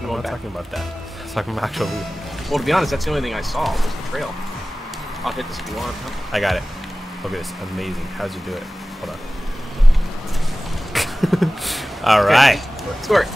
I'm not back. talking about that. I'm talking about actual loot. Well, to be honest, that's the only thing I saw was the trail. I'll hit this if you want. I got it. Look at this. Amazing. How'd you do it? Hold on. All right. work.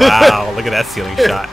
wow. Look at that ceiling shot.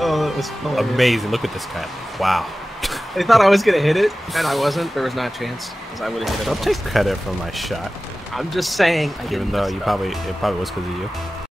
Oh, that was fun. Amazing. Look at this cat. Wow. They thought I was gonna hit it, and I wasn't. There was not a chance, because I would have hit it. Don't take credit for my shot, I'm just saying. Even though you probably it probably was because of you.